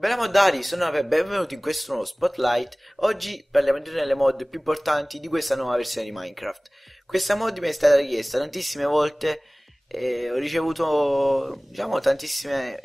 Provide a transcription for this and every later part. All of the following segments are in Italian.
Bella moddari, sono benvenuti in questo nuovo Spotlight. Oggi parliamo di una delle mod più importanti di questa nuova versione di Minecraft. Questa mod mi è stata richiesta tantissime volte e ho ricevuto, diciamo, tantissimi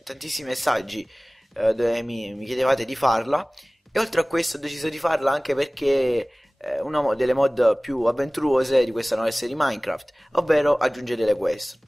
messaggi eh, dove mi, mi, chiedevate di farla. E oltre a questo ho deciso di farla anche perché è una delle mod più avventurose di questa nuova versione di Minecraft, ovvero aggiungere delle quest.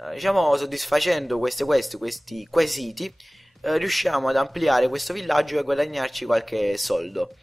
Eh, diciamo, soddisfacendo queste quest, questi quesiti eh, riusciamo ad ampliare questo villaggio e guadagnarci qualche soldo.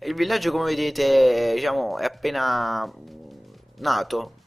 Il villaggio, come vedete, diciamo, è appena mm, nato,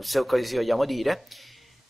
se così vogliamo dire.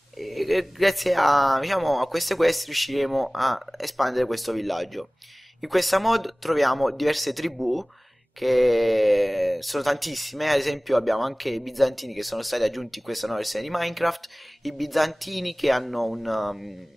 E grazie a, diciamo, a queste quest riusciremo a espandere questo villaggio. In questa mod troviamo diverse tribù che sono tantissime, ad esempio abbiamo anche i bizantini che sono stati aggiunti in questa nuova versione di Minecraft, i bizantini che hanno un, um,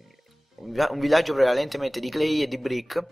un villaggio prevalentemente di clay e di brick,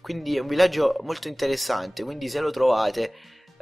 quindi è un villaggio molto interessante, quindi se lo trovate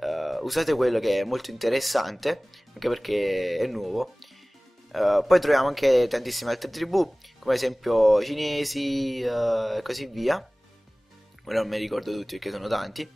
uh, usate quello che è molto interessante, anche perché è nuovo. Uh, poi troviamo anche tantissime altre tribù, come ad esempio cinesi uh, e così via. Ora non mi ricordo tutti perché sono tanti.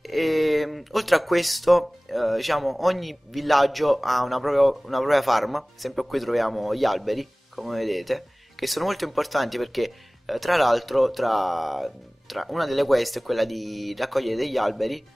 E, oltre a questo, uh, diciamo, ogni villaggio ha una propria, una propria farm. Esempio qui troviamo gli alberi, come vedete che sono molto importanti perché eh, tra l'altro tra, tra, una delle queste è quella di raccogliere degli alberi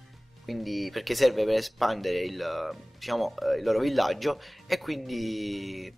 quindi perché serve per espandere il, diciamo, eh, il loro villaggio e quindi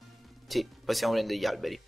sì, possiamo prendere gli alberi.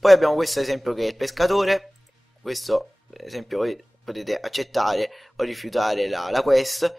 Poi abbiamo questo esempio che è il pescatore questo esempio voi potete accettare o rifiutare la, la quest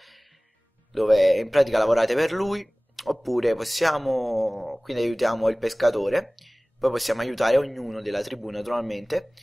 dove in pratica lavorate per lui oppure possiamo quindi aiutiamo il pescatore poi possiamo aiutare ognuno della tribù naturalmente,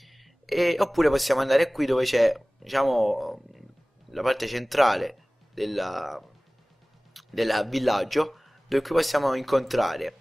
e, oppure possiamo andare qui dove c'è, diciamo, la parte centrale del villaggio, dove qui possiamo incontrare,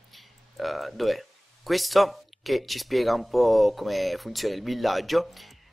uh, dove questo che ci spiega un po' come funziona il villaggio,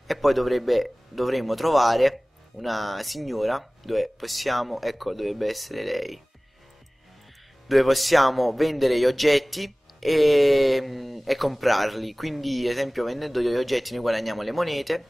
e poi dovrebbe, dovremmo trovare una signora dove possiamo, ecco, dovrebbe essere lei, dove possiamo vendere gli oggetti e, e comprarli. Quindi, ad esempio, vendendo gli oggetti noi guadagniamo le monete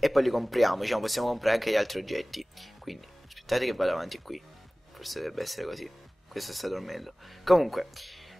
e poi li compriamo. Diciamo, possiamo comprare anche gli altri oggetti. Quindi, aspettate che vado avanti qui. Forse dovrebbe essere così. Questo sta dormendo. Comunque,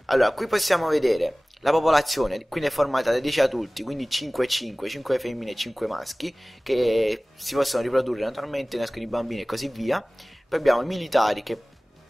allora, qui possiamo vedere la popolazione, quindi è formata da 10 adulti, quindi 5 e 5, 5 femmine e 5 maschi, che si possono riprodurre naturalmente, nascono i bambini e così via. Poi abbiamo i militari che,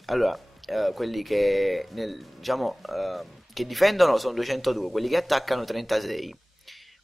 allora, eh, quelli che, nel, diciamo, eh, che difendono sono 202, quelli che attaccano 36.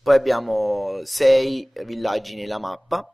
Poi abbiamo 6 villaggi nella mappa.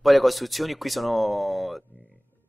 Poi le costruzioni qui sono...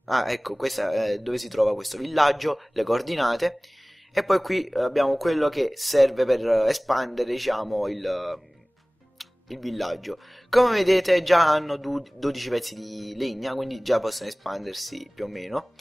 Ah, ecco, questa è dove si trova questo villaggio, le coordinate. E poi qui abbiamo quello che serve per espandere, diciamo, il, il villaggio. Come vedete già hanno 12 pezzi di legna, quindi già possono espandersi più o meno.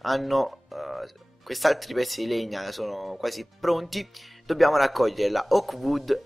Hanno uh, questi altri pezzi di legna sono quasi pronti, dobbiamo raccogliere la oak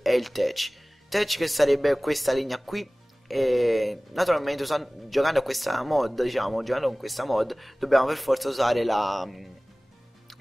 e il thatch. Thatch che sarebbe questa legna qui e naturalmente usando, giocando a questa mod, diciamo, giocando con questa mod, dobbiamo per forza usare la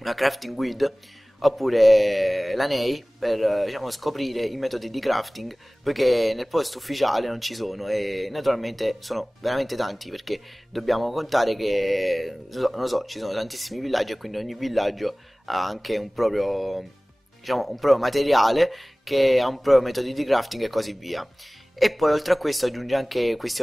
una crafting guide oppure la NEI per diciamo, scoprire i metodi di crafting poiché nel post ufficiale non ci sono e naturalmente sono veramente tanti perché dobbiamo contare che non so ci sono tantissimi villaggi e quindi ogni villaggio ha anche un proprio diciamo un proprio materiale che ha un proprio metodo di crafting e così via. E poi oltre a questo aggiunge anche questi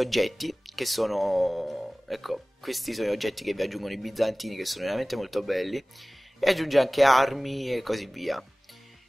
oggetti che sono ecco questi sono gli oggetti che vi aggiungono i bizantini che sono veramente molto belli e aggiunge anche armi e così via.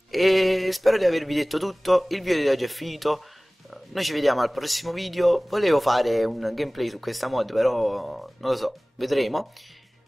E spero di avervi detto tutto, il video di oggi è finito, noi ci vediamo al prossimo video, volevo fare un gameplay su questa mod però non lo so, vedremo.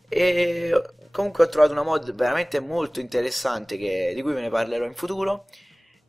E comunque ho trovato una mod veramente molto interessante che, di cui ve ne parlerò in futuro.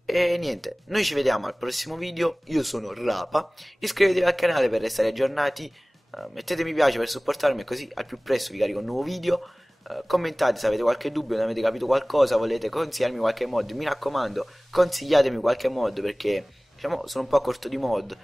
E niente, noi ci vediamo al prossimo video, io sono Rapa, iscrivetevi al canale per restare aggiornati, uh, mettete mi piace per supportarmi così al più presto vi carico un nuovo video. Uh, commentate se avete qualche dubbio, non avete capito qualcosa, volete consigliarmi qualche mod. Mi raccomando, consigliatemi qualche mod perché diciamo sono un po' a corto di mod.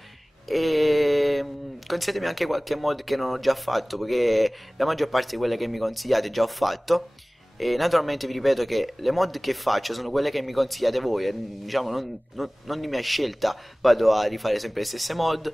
E um, consigliatemi anche qualche mod che non ho già fatto, perché la maggior parte di quelle che mi consigliate già ho fatto. e naturalmente vi ripeto che le mod che faccio sono quelle che mi consigliate voi e, diciamo non, non, non di mia scelta vado a rifare sempre le stesse mod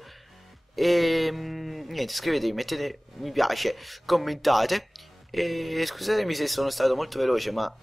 e mm, niente iscrivetevi mettete mi piace commentate e scusatemi se sono stato molto veloce ma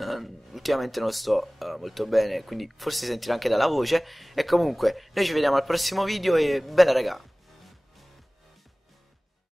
uh, ultimamente non sto uh, molto bene quindi forse sentirò anche dalla voce. E comunque noi ci vediamo al prossimo video e bella raga